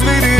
sweetie